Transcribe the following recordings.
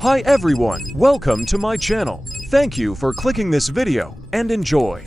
Hi everyone, welcome to my channel. Thank you for clicking this video and enjoy.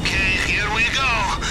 Okay, here we go.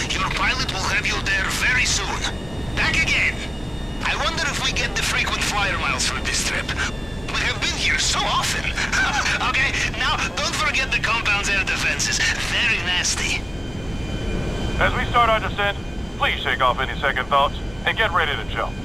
Your pilot will have you there very soon. Back again. I wonder if we get the frequent flyer miles for this trip. We have been here so often. okay, now don't forget the compound's air defenses. Very nasty. As we start our descent, please shake off any second thoughts and get ready to jump.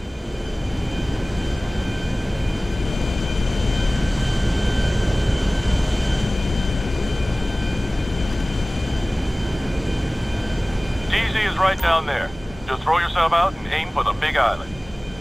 DZ is right down there. Just throw yourself out and aim for the big island.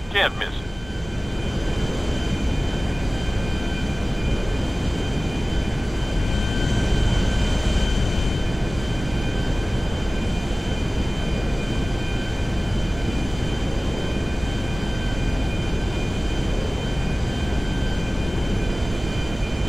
Can't miss it.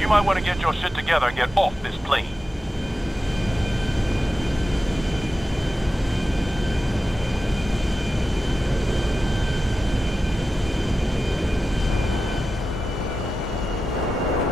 You might want to get your shit together and get off this plane.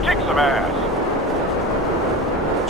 Kick some ass.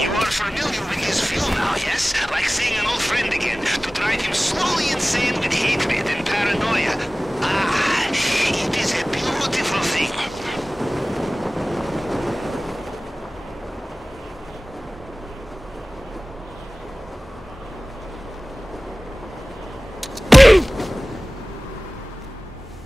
You are familiar with his fuel now, yes? Like seeing an old friend again, to drive him slowly insane with hatred and paranoia. Ah, it is a beautiful thing.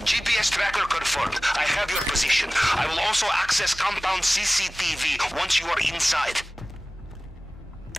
GPS tracker confirmed. I have your position. I will also access compound CCTV once you are inside.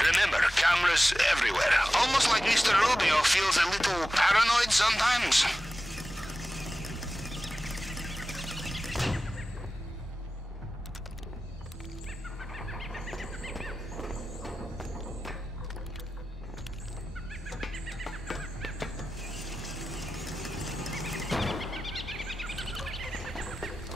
Remember, cameras everywhere. Almost like Mr. Rubio feels a little paranoid sometimes.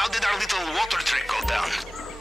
How did our little water trick go down?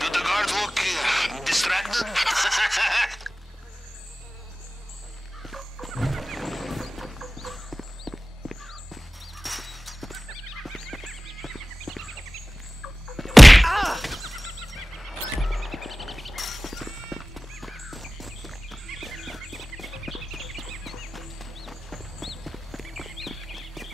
Do the guards look uh, distracted?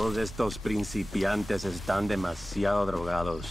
Todos estos principiantes están demasiado drogados.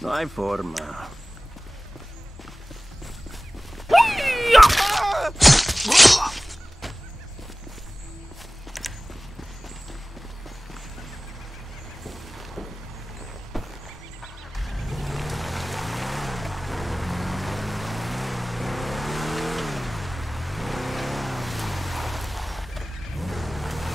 No hay forma.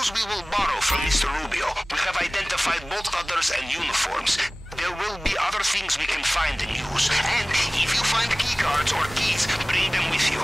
Tools we will borrow from Mr. Rubio. We have identified bolt cutters and uniforms. There will be other things we can find and use. And if you find keycards or keys, bring them with you.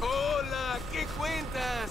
Hola, ¿qué cuentas?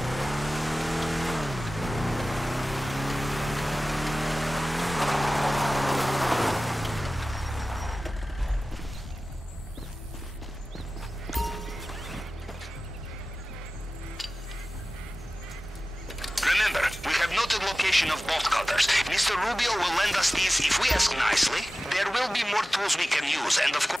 Requested location of bolt cutters. Mr. Rubio will lend us these if we ask nicely. There will be more tools we can use, and of course...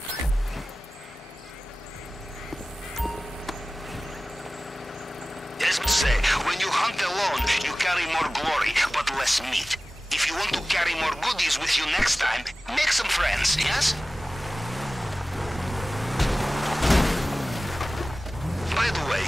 As we say, when you hunt alone, you carry more glory, but less meat. If you want to carry more goodies with you next time, make some friends, yes?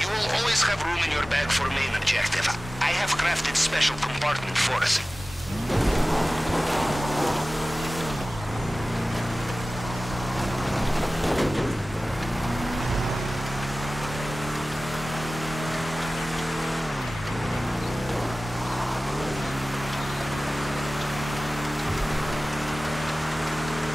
You will always have room in your bag for main objective. I have crafted special compartment for us.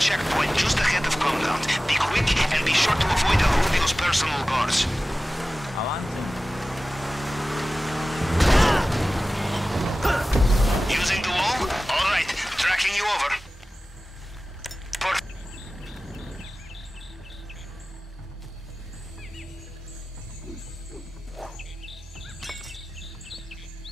Checkpoint just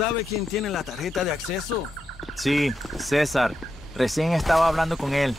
¿Sabe quién tiene la tarjeta de acceso? Sí, César. Recién estaba hablando con él.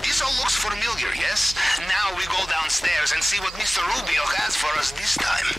This all looks familiar, yes? Now we go downstairs and see what Mr. Rubio has for us this time.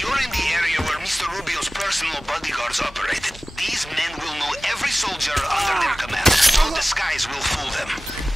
You're in the area where Mr. Rubio's personal bodyguards operate. These men will know every soldier under their command. No disguise will fool them.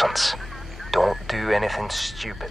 Patience. Don't do anything stupid.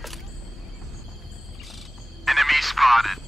Enemy spotted.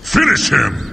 Finish him!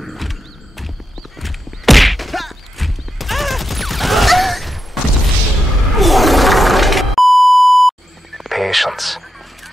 Patience.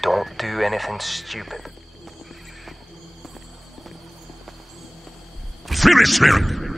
Don't do anything stupid. Finish him!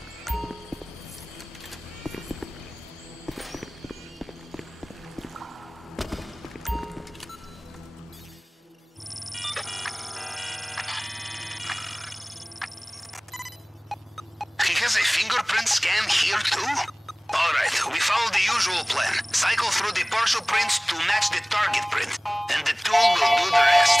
scan here too? Alright, we follow the usual plan. Cycle through the partial prints to match the target print. And the tool will do the rest.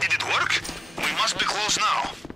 Did it work? We must be close now.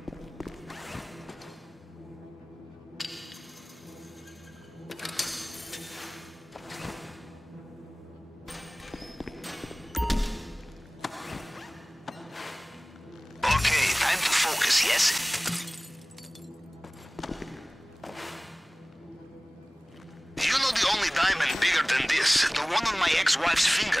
the only diamond bigger than this. The one on my ex-wife's finger.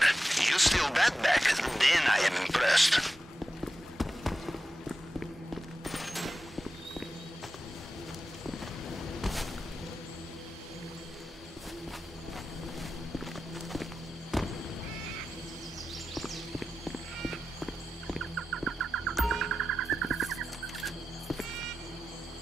You steal that back, then I am impressed.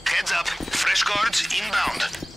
Heads up. Fresh guards inbound.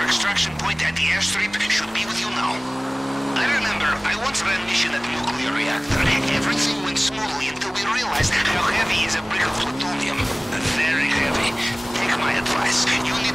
Your extraction point at the airstrip should be with you now. I remember I once ran mission at the nuclear reactor. Everything went smoothly until we realized how heavy is a brick of plutonium. Very heavy. Take my advice. You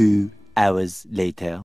Two hours later.